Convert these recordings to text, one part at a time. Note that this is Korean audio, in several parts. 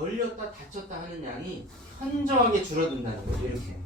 열렸다 닫혔다 하는 양이 현저하게 줄어든다는 거죠. 이렇게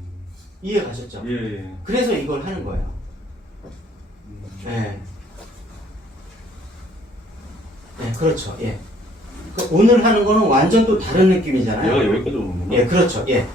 이해 가셨죠? 예. 예. 그래서 이걸 하는 거예요. 음. 네. 네, 그렇죠. 예. 그 오늘 하는 거는 완전 또 다른 느낌이잖아요. 얘가 여기까지 오는구나. 예, 그렇죠. 예.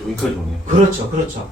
여기까지 오네. 그렇죠, 그렇죠.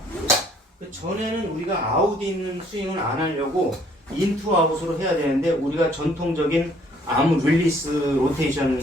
그 전에는 우리가 아웃 있는 스윙을 안 하려고 인투 아웃으로 해야 되는데 우리가 전통적인 아무 릴리스 로테이션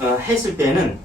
어, 했을 때는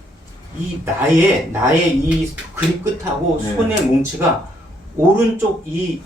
이 나의 나의 이 그립 끝하고 네. 손의 뭉치가 오른쪽 이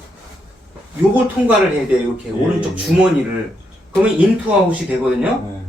요걸 통과를 해야 돼요. 이렇게 예, 오른쪽 예. 주머니를 그러면 인투 아웃이 되거든요. 네.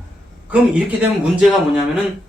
그럼 이렇게 되면 문제가 뭐냐면은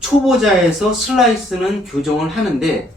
초보자에서 슬라이스는 교정을 하는데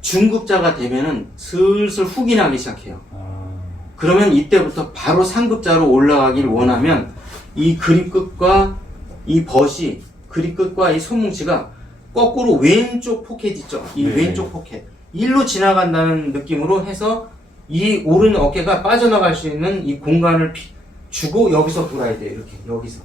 중급자가 되면은 슬슬 훅이 나기 시작해요. 아. 그러면 이때부터 바로 상급자로 올라가길 원하면 이 그립 끝과 이 벗이 그립 끝과 이 손뭉치가 거꾸로 왼쪽 포켓 있죠. 이 네. 왼쪽 포켓 일로 지나간다는 느낌으로 해서 이 오른 어깨가 빠져나갈 수 있는 이 공간을 피- 주고 여기서 돌아야 돼요. 이렇게 여기서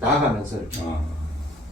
나아가면서 이렇게. 아.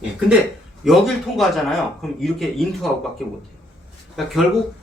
예, 근데 여길 통과하잖아요. 그럼 이렇게 인투 아웃밖에 못해요. 그러니까 결국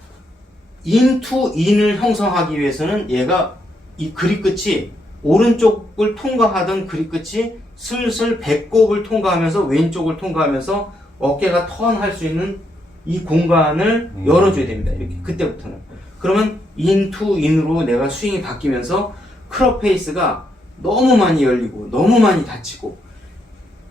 인투 인을 형성하기 위해서는 얘가 이 그립 끝이 오른쪽을 통과하던 그립 끝이 슬슬 배꼽을 통과하면서 왼쪽을 통과하면서 어깨가 턴할 수 있는 이 공간을 음. 열어줘야 됩니다. 이렇게 그때부터는. 그러면 인투 인으로 내가 스윙이 바뀌면서 크롭 페이스가 너무 많이 열리고 너무 많이 닫히고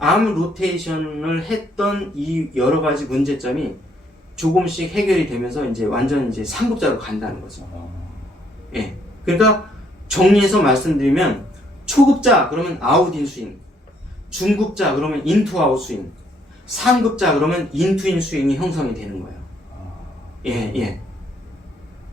암 로테이션을 했던 이 여러 가지 문제점이 조금씩 해결이 되면서 이제 완전 이제 상급자로 간다는 거죠. 아. 예. 그러니까 정리해서 말씀드리면 초급자 그러면 아웃인 스윙, 중급자 그러면 인투 아웃 스윙, 상급자 그러면 인투인 스윙이 형성이 되는 거예요. 예, 예.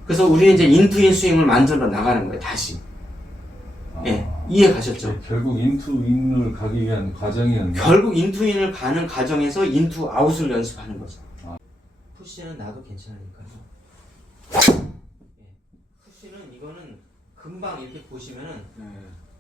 그래서 우리는 이제 인투인 스윙을 만들어 나가는 거예요, 다시. 예. 이해 가셨죠? 네, 결국 인투 인을 가기 위한 과정이었는데. 결국 인투인을 가는 과정에서 인투 아웃을 연습하는 거죠. 아. 푸시는 나도 괜찮으니까요. 예. 푸시는 이거는 금방 이렇게 보시면은 네.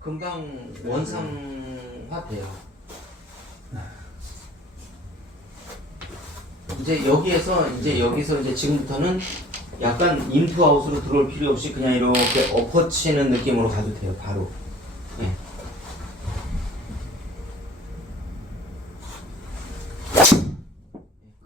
금방 원상화 돼요. 이제 여기에서 이제 여기서 이제 지금부터는 약간 인투 아웃으로 들어올 필요 없이 그냥 이렇게 엎어치는 느낌으로 가도 돼요. 바로. 예. 예,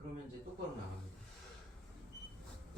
그러면 이제 똑바로 나갑니다.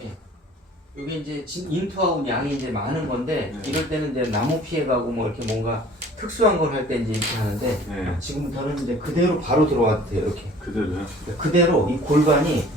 예. 여기 이제 진- 인투아웃 양이 이제 많은 건데 네. 이럴 때는 이제 나무 피해가고 뭐 이렇게 뭔가 특수한 걸 할 때 이제 이렇게 하는데 네. 지금부터는 이제 그대로 바로 들어와도 돼요 이렇게 그대로요. 그대로 이 골반이 네.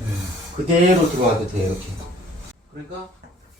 그대로 들어와도 돼요 이렇게 그러니까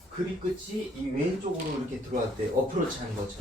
그립 끝이 이 왼쪽으로 이렇게 들어와도 돼요 어프로치 하는 거죠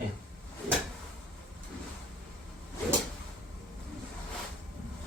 예.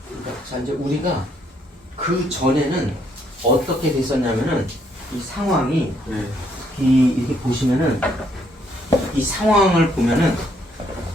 그러니까 자 이제 우리가 그 전에는 어떻게 됐었냐면은 이 상황이 네. 이 이렇게 보시면은 이 상황을 보면은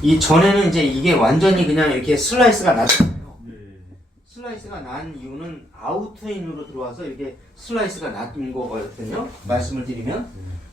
이 전에는 이제 이게 완전히 그냥 이렇게 슬라이스가 났잖아요. 네. 슬라이스가 난 이유는 아우트인으로 들어와서 이렇게 슬라이스가 났던 거거든요. 말씀을 드리면.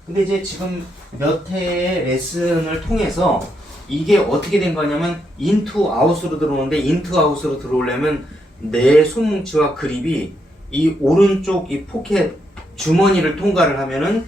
근데 이제 지금 몇 회의 레슨을 통해서 이게 어떻게 된 거냐면 인투 아웃으로 들어오는데 인투 아웃으로 들어오려면 내 손뭉치와 그립이 이 오른쪽 이 포켓 주머니를 통과를 하면은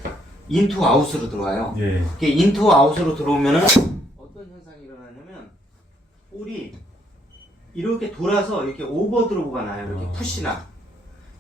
인투 아웃으로 들어와요. 예. 이게 인투 아웃으로 들어오면은 어떤 현상이 일어나냐면 볼이 이렇게 돌아서 이렇게 오버 드로브가 나요. 이렇게 아. 푸시나.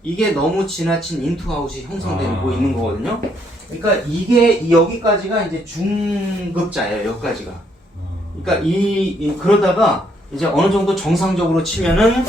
이게 너무 지나친 인투 아웃이 형성되고 아. 있는 거거든요. 그러니까 이게 이 여기까지가 이제 중급자예요. 여기까지가. 아. 그러니까 이, 이 그러다가 이제 어느 정도 정상적으로 치면은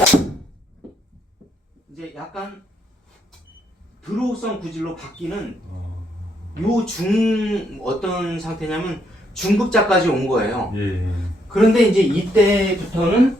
이제 약간 드로우성 구질로 바뀌는 아. 요 중 어떤 상태냐면 중급자까지 온 거예요. 예. 그런데 이제 이때부터는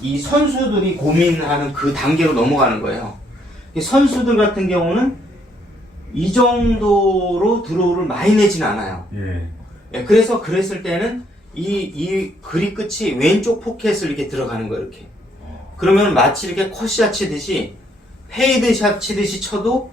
이 선수들이 고민하는 그 단계로 넘어가는 거예요. 이 선수들 같은 경우는 이 정도로 드로우를 많이 내진 않아요. 예. 예, 그래서 그랬을 때는 이, 이 그립 끝이 왼쪽 포켓을 이렇게 들어가는 거예요, 이렇게. 그러면 마치 이렇게 컷샷 치듯이 페이드샷 치듯이 쳐도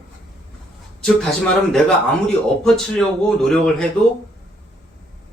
즉 다시 말하면 내가 아무리 엎어 치려고 노력을 해도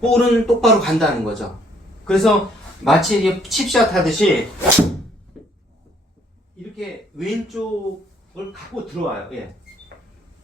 볼은 똑바로 간다는 거죠. 그래서 마치 이게 칩샷 하듯이 이렇게 왼쪽을 갖고 들어와요. 예.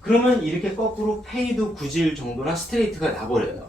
그러면 이렇게 거꾸로 페이드 구질 정도나 스트레이트가 나버려요.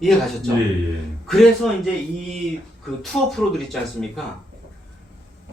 이해 가셨죠? 예, 예. 그래서 이제 이 그 투어 프로들 있지 않습니까?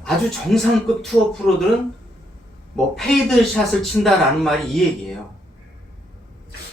아주 정상급 투어 프로들은 뭐 페이드 샷을 친다라는 말이 이 얘기예요.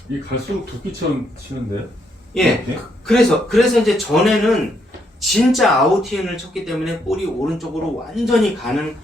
이 갈수록 도끼처럼 치는데. 예. 이렇게? 그래서 그래서 이제 전에는 진짜 아웃인을 쳤기 때문에 볼이 오른쪽으로 완전히 가는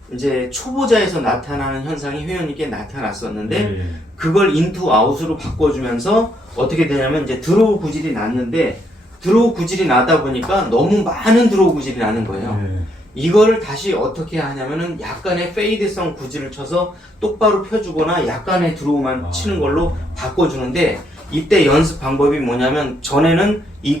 이제 초보자에서 나타나는 현상이 회원님께 나타났었는데 예. 그걸 인투 아웃으로 바꿔주면서 어떻게 되냐면 이제 드로우 구질이 났는데 드로우 구질이 나다 보니까 너무 많은 드로우 구질이 나는 거예요. 예. 이거를 다시 어떻게 하냐면은 약간의 페이드성 구질을 쳐서 똑바로 펴주거나 약간의 드로우만 아. 치는 걸로 바꿔주는데 이때 연습 방법이 뭐냐면 전에는 이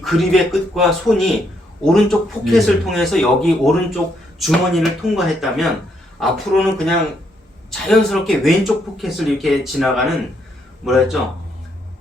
그립의 끝과 손이 오른쪽 포켓을 예. 통해서 여기 오른쪽 주머니를 통과했다면 앞으로는 그냥 자연스럽게 왼쪽 포켓을 이렇게 지나가는 뭐라 했죠?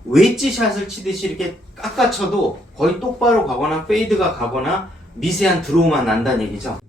웨지 샷을 치듯이 이렇게 깎아쳐도 거의 똑바로 가거나 페이드가 가거나 미세한 드로우만 난다는 얘기죠.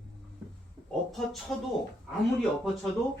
엎어 쳐도 아무리 엎어 쳐도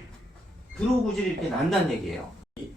드로우 구질이 이렇게 난다는 얘기예요. 이-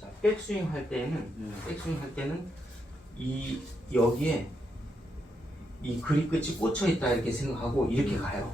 자, 백스윙 할 때는 백스윙 할 때는 이 여기에 이 그립 끝이 꽂혀 있다 이렇게 생각하고 이렇게 가요.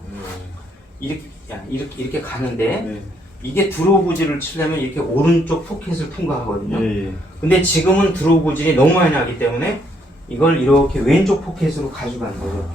이렇게 야, 이렇게 이렇게 가는데 네. 이게 드로우 구질을 치려면 이렇게 오른쪽 포켓을 통과하거든요. 예, 예. 근데 지금은 드로우 구질이 너무 많이 나기 때문에 이걸 이렇게 왼쪽 포켓으로 가져가는 거죠.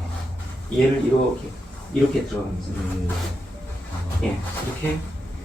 얘를 이렇게 이렇게 들어가면서 예 이렇게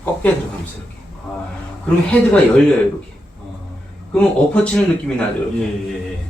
꺾여 들어가면서 이렇게 아. 그러면 헤드가 열려요 이렇게 아. 그러면 엎어치는 느낌이 나죠 이렇게 예, 예, 예.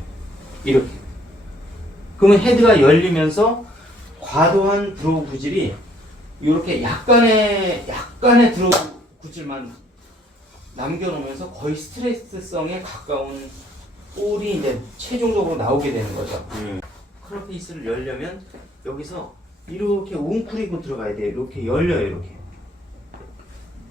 이렇게 그러면 헤드가 열리면서 과도한 드로우 구질이 이렇게 약간의 약간의 드로우 구질만 남겨놓으면서 거의 스트레스성에 가까운 볼이 이제 최종적으로 나오게 되는 거죠. 예. 크로페이스를 열려면 여기서 이렇게 웅크리고 들어가야 돼요. 이렇게 열려요, 이렇게.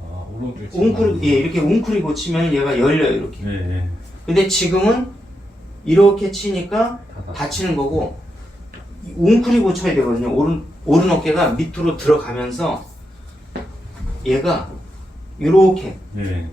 아, 오른쪽. 웅크리, 예, 이렇게 웅크리고 치면 얘가 열려요, 이렇게. 예, 예. 근데 지금은 이렇게 치니까. 다치는 거고 이 웅크리고 쳐야 되거든요. 오른 오른 어깨가 밑으로 들어가면서 얘가 이렇게 예.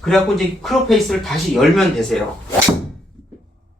그래갖고 이제 크로페이스를 다시 열면 되세요.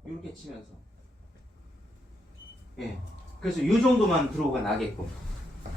이렇게 치면서 예. 그래서 이 정도만 드로우가 나게끔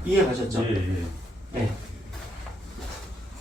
이해 가셨죠? 예, 예. 예.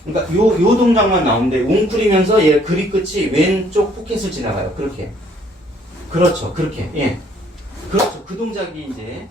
그러니까 요, 요 동작만 나오는데 웅크리면서 얘 그립 끝이 왼쪽 포켓을 지나가요. 그렇게. 그렇죠. 그렇게. 예. 그렇죠. 그 동작이 이제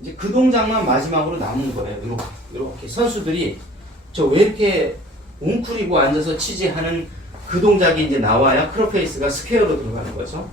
이제 그 동작만 마지막으로 남은 거예요. 이렇게. 이렇게 선수들이 저 왜 이렇게 웅크리고 앉아서 치지 하는 그 동작이 이제 나와야 크로페이스가 스퀘어로 들어가는 거죠.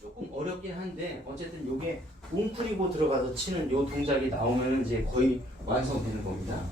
조금 어렵긴 한데 어쨌든 요게 웅크리고 들어가서 치는 요 동작이 나오면 이제 거의 완성되는 겁니다.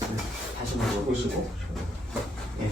네, 다시 한번 보시고. 예. 예,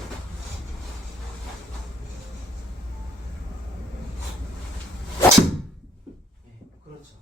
그렇죠.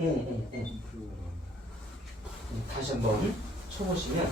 응, 응, 응. 음, 다시 한번 쳐보시면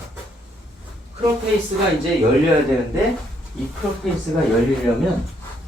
크로페이스가 이제 열려야 되는데 이 크로페이스가 열리려면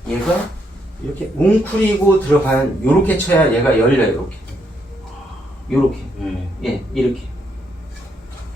얘가 이렇게 웅크리고 들어가는 요렇게 쳐야 얘가 열려요 요렇게. 요렇게. 예. 예 이렇게.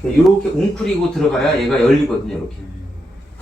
요렇게 웅크리고 들어가야 얘가 열리거든요 이렇게.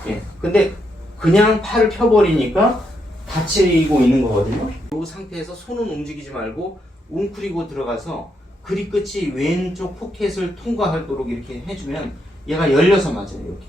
예 근데 그냥 팔을 펴버리니까 다치고 있는 거거든요. 이 상태에서 손은 움직이지 말고 웅크리고 들어가서 그립 끝이 왼쪽 포켓을 통과하도록 이렇게 해주면 얘가 열려서 맞아요 이렇게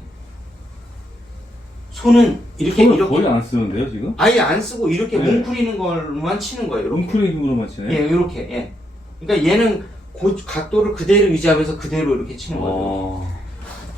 손은 이렇게 손을 이렇게 거의 안 쓰는데요, 지금? 아예 안 쓰고 이렇게 네. 뭉클이는 걸만 치는 거예요. 이렇게. 웅크리기으로만 치네. 예, 이렇게. 예. 그러니까 얘는 고, 각도를 그대로 유지하면서 그대로 이렇게 치는 거죠. 어.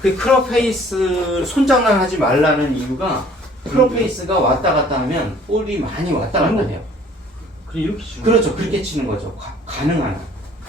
그 크로페이스 손장난 하지 말라는 이유가 크로페이스가 왔다 갔다 하면 볼이 많이 왔다 갔다 해요. 그냥 이렇게 치는 그렇죠. 그렇게 치는 거죠. 가, 가능한 한.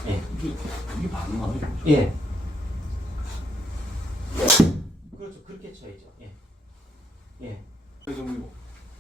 예. 이게, 이게 가능하네. 예. 그렇죠. 그렇게 쳐야죠. 예. 예. 좀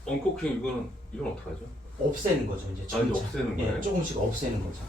엉코킹 이거는 이건 어떻게 하죠? 없애는 거죠. 이제 아, 이제 점차. 없애는 예, 거예요? 조금씩 없애는 거죠.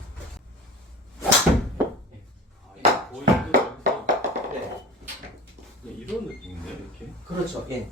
아, 거의 여기서 네. 그냥 이런 느낌인데 이렇게. 그렇죠. 예.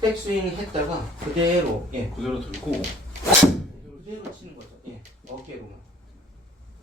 백스윙 했다가 그대로 예 그대로 들고 그대로 치는 거죠. 예 어깨로만.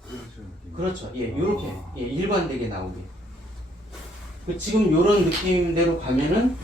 그대로 치는 느낌. 그렇죠. 예 요렇게 아. 예 일관되게 나오게. 그 지금 요런 느낌대로 가면은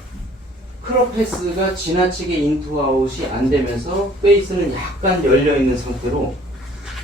크롭 패스가 지나치게 인투 아웃이 안 되면서 페이스는 약간 열려 있는 상태로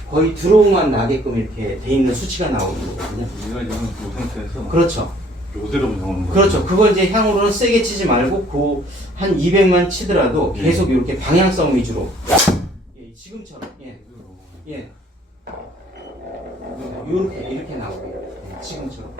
거의 드로우만 나게끔 이렇게 돼 있는 수치가 나오는 거거든요. 우리가 지금 그 상태에서 그렇죠. 요대로 나오는 거예요. 그렇죠. 그거 이제 향으로는 세게 치지 말고 그 한 200만 치더라도 예. 계속 이렇게 방향성 위주로. 예, 지금처럼. 예. 예. 이렇게 이렇게 나오게. 예, 지금처럼.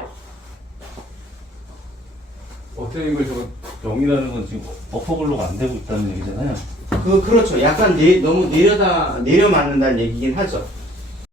어떻게 이거 저거 영이라는 건 지금 어퍼글로가 안 되고 있다는 얘기잖아요. 그 그렇죠. 약간 내, 너무 내려다 내려 맞는다는 얘기긴 하죠.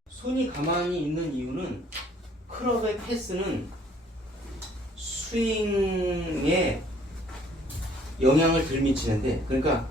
손이 가만히 있는 이유는 클럽의 패스는 스윙에 영향을 덜 미치는데 그러니까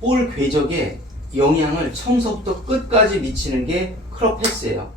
볼 궤적에 영향을 처음서부터 끝까지 미치는 게 클럽 패스예요.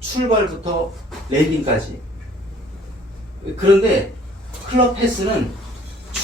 출발부터 랜딩까지. 그런데 클럽 패스는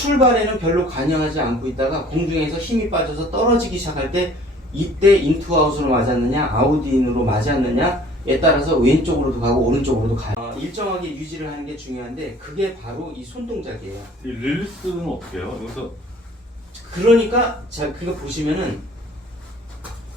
출발에는 별로 관여하지 않고 있다가 공중에서 힘이 빠져서 떨어지기 시작할 때 이때 인투 아웃으로 맞았느냐 아웃인으로 맞았느냐에 따라서 왼쪽으로도 가고 오른쪽으로도 가요. 어, 일정하게 유지를 하는 게 중요한데 그게 바로 이 손 동작이에요. 이 릴리스는 어떻게 해요? 여기서 그러니까 자 그거 보시면은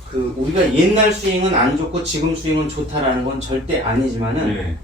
그 우리가 옛날 스윙은 안 좋고 지금 스윙은 좋다라는 건 절대 아니지만은 네.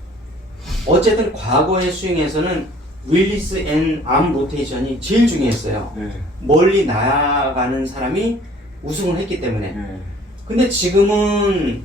어쨌든 과거의 스윙에서는 릴리스 앤 암 로테이션이 제일 중요했어요. 네. 멀리 나가는 사람이 우승을 했기 때문에. 네. 근데 지금은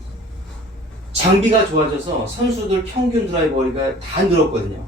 장비가 좋아져서 선수들 평균 드라이브 거리가 다 늘었거든요.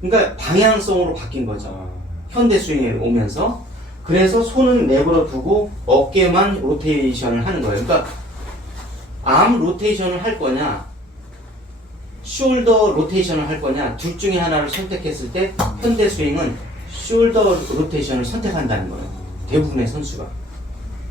그러니까 방향성으로 바뀐 거죠. 아, 현대 스윙에 오면서. 그래서 손은 내버려 두고 어깨만 로테이션을 하는 거예요. 그러니까 암 로테이션을 할 거냐, 숄더 로테이션을 할 거냐, 둘 중에 하나를 선택했을 때 현대 스윙은 숄더 로테이션을 선택한다는 거예요. 대부분의 선수가.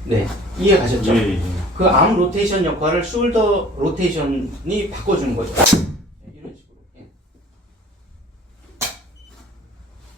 네. 이해 가셨죠? 예, 예. 그 암 로테이션 역할을 숄더 로테이션이 바꿔주는 거죠. 네, 이런 식으로. 예.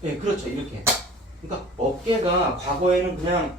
네, 그렇죠. 이렇게. 그러니까 어깨가 과거에는 그냥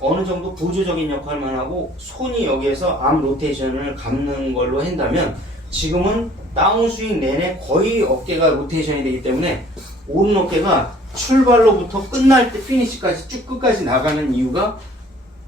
어느 정도 보조적인 역할만 하고 손이 여기에서 암 로테이션을 감는 걸로 한다면 지금은 다운 스윙 내내 거의 어깨가 로테이션이 되기 때문에 오른 어깨가 출발로부터 끝날 때 피니시까지 쭉 끝까지 나가는 이유가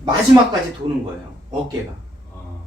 마지막까지 도는 거예요. 어깨가. 아,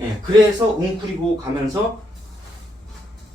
예, 그래서 웅크리고 가면서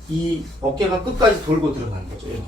이 어깨가 끝까지 돌고 들어가는 거죠. 이렇게.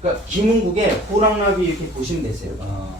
그러니까 김은국의 호랑나비 이렇게 보시면 되세요. 아,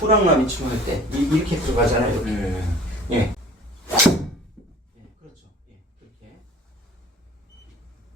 호랑나비 춤할 때 이- 이렇게 들어가잖아요. 이렇게. 네. 예. 예, 그렇죠. 예, 이렇게.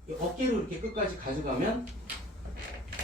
이 어깨로 이렇게 끝까지 가져가면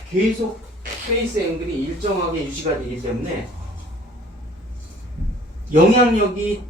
계속 페이스 앵글이 일정하게 유지가 되기 때문에 영향력이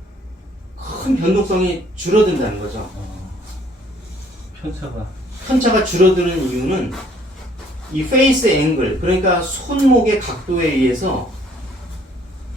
큰 변동성이 줄어든다는 거죠. 아, 편차가 편차가 줄어드는 이유는 이 페이스 앵글, 그러니까 손목의 각도에 의해서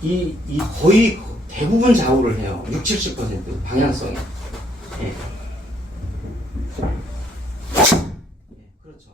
이, 이 거의 대부분 좌우를 해요. 60, 70% 방향성이. 예. 예, 그렇죠.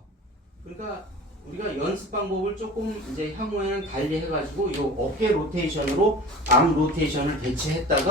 그러니까 우리가 연습 방법을 조금 이제 향후에는 달리 해가지고 요 어깨 로테이션으로 암 로테이션을 대체했다가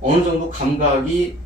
어느 정도 감각이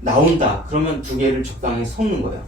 나온다. 그러면 두 개를 적당히 섞는 거예요.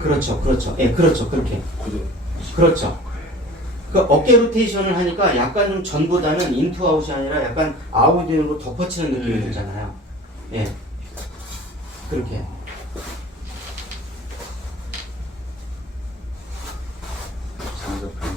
그렇죠, 그렇죠. 예, 그렇죠. 그렇게. 그렇죠. 그 어깨 로테이션을 하니까 약간 좀 전보다는 인투 아웃이 아니라 약간 아웃인으로 덮어치는 느낌이 네. 들잖아요. 예. 그렇게.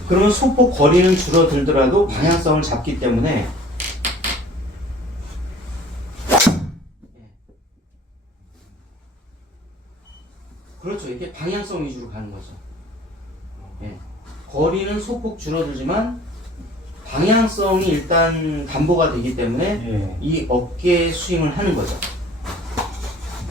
그러면 소폭 거리는 줄어들더라도 방향성을 잡기 때문에 예. 그렇죠. 이렇게 방향성 위주로 가는 거죠. 예. 거리는 소폭 줄어들지만 방향성이 일단 담보가 되기 때문에 예. 이 어깨 스윙을 하는 거죠.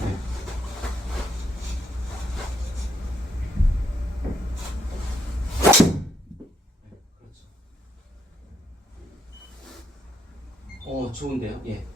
네. 그렇죠. 어, 좋은데요? 예.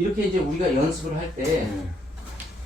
이렇게 이제 우리가 연습을 할때 네.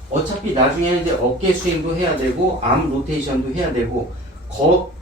어차피 나중에는 이제 어깨 스윙도 해야 되고 암 로테이션도 해야 되고 거,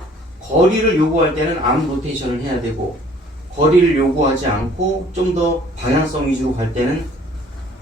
거리를 요구할 때는 암 로테이션을 해야 되고 거리를 요구하지 않고 좀 더 방향성 위주로 갈 때는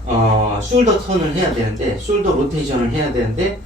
어, 숄더 턴을 해야 되는데 숄더 로테이션을 해야 되는데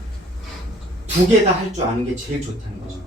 두 개 다 할 줄 아는 게 제일 좋다는 거죠.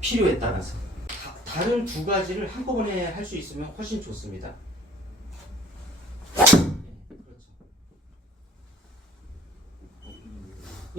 필요에 따라서 다, 다른 두 가지를 한꺼번에 할 수 있으면 훨씬 좋습니다.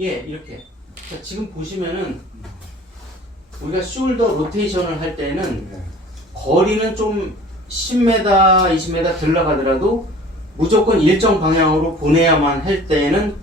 예, 이렇게. 자, 지금 보시면은 우리가 숄더 로테이션을 할 때는 네. 거리는 좀 10m, 20m 들러가더라도 무조건 일정 방향으로 보내야만 할 때에는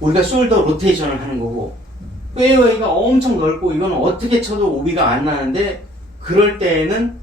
우리가 숄더 로테이션을 하는 거고 페어웨이가 엄청 넓고 이건 어떻게 쳐도 오비가 안 나는데 그럴 때에는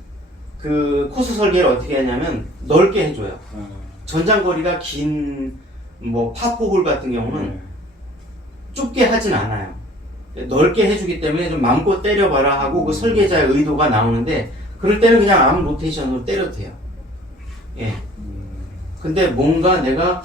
그 코스 설계를 어떻게 하냐면 넓게 해줘요. 아, 전장거리가 긴 뭐 파포홀 같은 경우는 네. 좁게 하진 않아요. 넓게 해주기 때문에 좀 마음껏 때려봐라 하고 그 설계자의 의도가 나오는데 그럴 때는 그냥 암 로테이션으로 때려도 돼요. 예. 음, 근데 뭔가 내가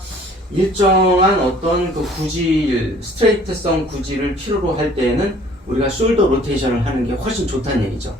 일정한 어떤 그 구질, 스트레이트성 구질을 필요로 할 때에는 우리가 숄더 로테이션을 하는 게 훨씬 좋다는 얘기죠.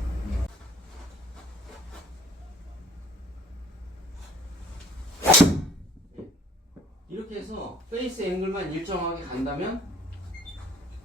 이렇게 해서 페이스 앵글만 일정하게 간다면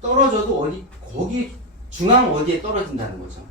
떨어져도 어디 거기 중앙 어디에 떨어진다는 거죠.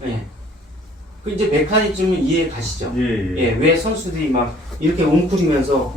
네. 그 이제 메커니즘은 이해 가시죠? 예, 예. 예, 왜 선수들이 막 이렇게 웅크리면서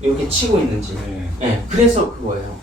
이렇게 치고 있는지. 네. 예, 그래서 그거예요.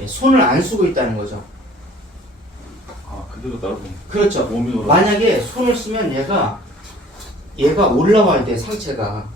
예, 손을 안 쓰고 있다는 거죠. 아, 그대로 따로 그렇죠. 몸이 올라. 만약에 손을 쓰면 얘가 얘가 올라와야 돼 상체가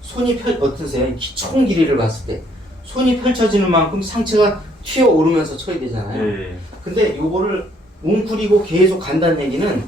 손이 펼 어떠세요? 기- 총 길이를 봤을 때 손이 펼쳐지는 만큼 상체가 튀어 오르면서 쳐야 되잖아요. 예, 예. 근데 요거를 웅크리고 계속 간다는 얘기는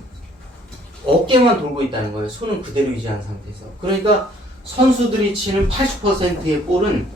어깨만 돌고 있다는 거예요. 손은 그대로 유지한 상태에서. 그러니까 선수들이 치는 80%의 볼은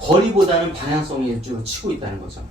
거리보다는 방향성 위주로 치고 있다는 거죠.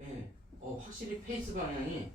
예, 어, 확실히 페이스 방향이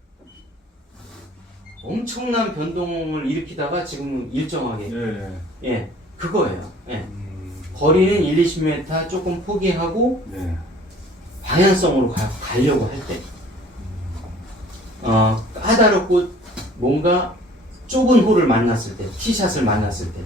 엄청난 변동을 일으키다가 지금 일정하게 예. 예 그거예요. 예. 음, 거리는 1, 20m 조금 포기하고 네. 방향성으로 가, 가려고 할 때, 어, 까다롭고 뭔가 좁은 홀을 만났을 때, 티샷을 만났을 때,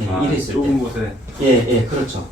예, 아, 이랬을 좁은 때. 곳에 예, 예, 그렇죠.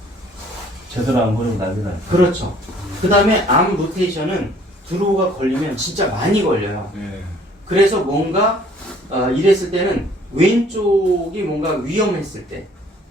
제대로 안 걸으면 난리 나요. 그렇죠. 그 다음에 암 로테이션은 드로우가 걸리면 진짜 많이 걸려요. 예. 그래서 뭔가, 어, 이랬을 때는 왼쪽이 뭔가 위험했을 때,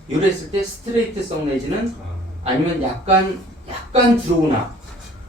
이랬을 때 스트레이트성 내지는 아, 아니면 약간 약간 드로우나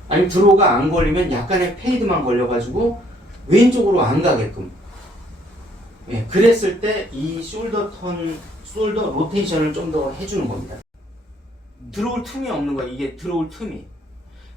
아니면 드로우가 안 걸리면 약간의 페이드만 걸려가지고 왼쪽으로 안 가게끔. 예 그랬을 때 이 숄더 턴 숄더 로테이션을 좀 더 해주는 겁니다. 들어올 틈이 없는 거야 이게 들어올 틈이.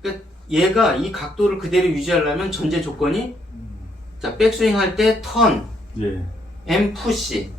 그러니까 얘가 이 각도를 그대로 유지하려면 전제 조건이 자 백스윙 할 때 턴 예. 앤 푸시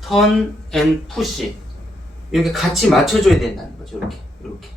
턴 앤 푸시 이렇게 같이 맞춰줘야 된다는 거죠 이렇게 이렇게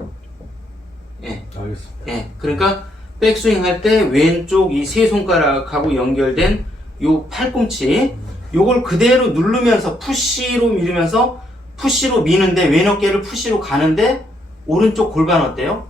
예, 알겠습니다. 예. 그러니까 백스윙 할 때 왼쪽 이 세 손가락하고 연결된 요 팔꿈치 요걸 그대로 누르면서 푸시로 밀면서 푸시로 미는데 왼 어깨를 푸시로 가는데 오른쪽 골반 어때요?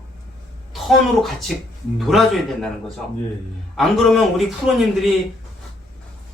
턴으로 같이 음. 돌아줘야 된다는 거죠. 예, 예. 안 그러면 우리 프로님들이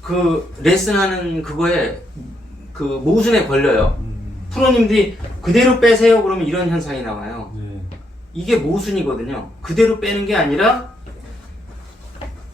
그 레슨하는 그거에 그 모순에 걸려요. 음, 프로님들이 그대로 빼세요 그러면 이런 현상이 나와요. 예. 이게 모순이거든요. 그대로 빼는 게 아니라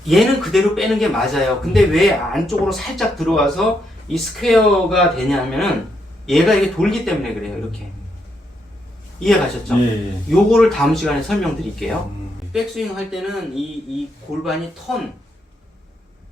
얘는 그대로 빼는 게 맞아요. 근데 왜 안쪽으로 살짝 들어와서 이 스퀘어가 되냐면은 얘가 이게 돌기 때문에 그래요. 이렇게 이해 가셨죠? 예, 예. 요거를 다음 시간에 설명드릴게요. 음, 백스윙 할 때는 이, 이 골반이 턴,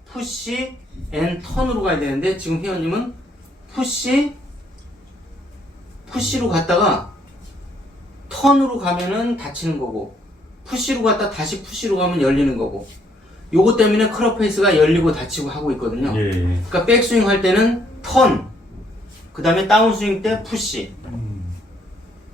푸시, 앤 턴으로 가야 되는데 지금 회원님은 푸시, 푸시로 갔다가 턴으로 가면은 닫히는 거고 푸시로 갔다 다시 푸시로 가면 열리는 거고 요거 때문에 크롭 페이스가 열리고 닫히고 하고 있거든요. 예, 예. 그러니까 백스윙 할 때는 턴, 그 다음에 다운스윙 때 푸시, 음,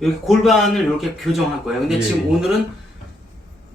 이렇게 골반을 이렇게 교정할 거예요. 근데 예, 지금 예. 오늘은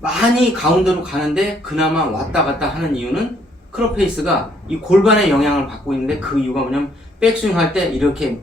많이 가운데로 가는데 그나마 왔다 갔다 하는 이유는 크로페이스가 이 골반의 영향을 받고 있는데 그 이유가 뭐냐면 백스윙 할 때 이렇게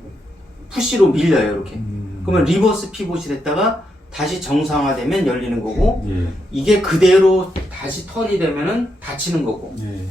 푸시로 밀려요. 이렇게. 음. 그러면 리버스 피봇이 됐다가 다시 정상화되면 열리는 거고 예. 이게 그대로 다시 턴이 되면은 닫히는 거고 예.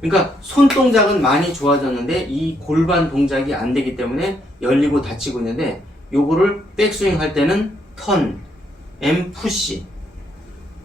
그러니까 손 동작은 많이 좋아졌는데 이 골반 동작이 안 되기 때문에 열리고 닫히고 있는데 요거를 백스윙 할 때는 턴, 앤 푸시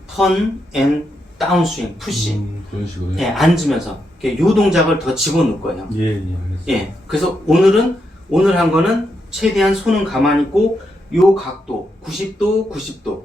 턴, 앤 다운스윙, 푸시 음, 그런 식으로요? 예, 앉으면서 요 동작을 더 집어넣을 거예요 예, 예, 알겠습니다. 예, 그래서 오늘은 오늘 한 거는 최대한 손은 가만히 있고 요 각도 90도, 90도.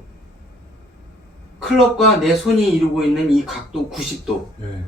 클럽과 내 손이 이루고 있는 이 각도 90도. 예.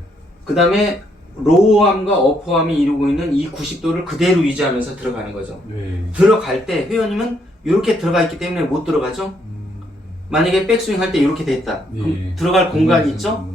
그 다음에 로우암과 어퍼암이 이루고 있는 이 90도를 그대로 유지하면서 들어가는 거죠. 예. 들어갈 때 회원님은 이렇게 들어가 있기 때문에 못 들어가죠. 음, 만약에 백스윙 할 때 이렇게 됐다. 예. 그럼 들어갈 공간이 있죠.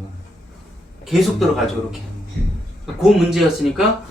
계속 들어가죠, 이렇게. 그 문제였으니까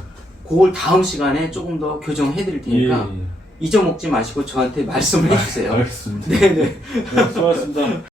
그걸 다음 시간에 조금 더 교정해 드릴 테니까 예, 예. 잊어먹지 마시고 저한테 말씀을 해주세요. 알겠습니다. 네네. 네, 수고하셨습니다.